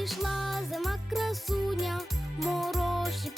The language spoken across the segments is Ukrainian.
прийшла зима красуня, мороші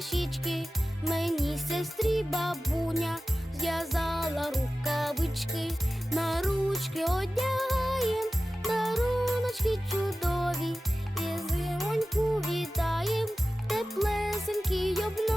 щічки, мені сестрі бабуня зв'язала рукавички, на ручки одягаєм, даруночки чудові, і зимоньку вітаєм, теплесенькі обнові.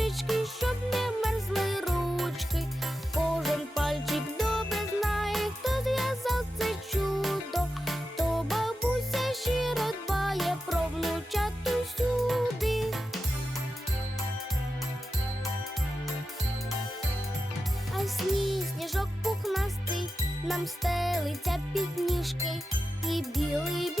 Сніг, сніжок пухнастий нам стелиться під ніжки, і білий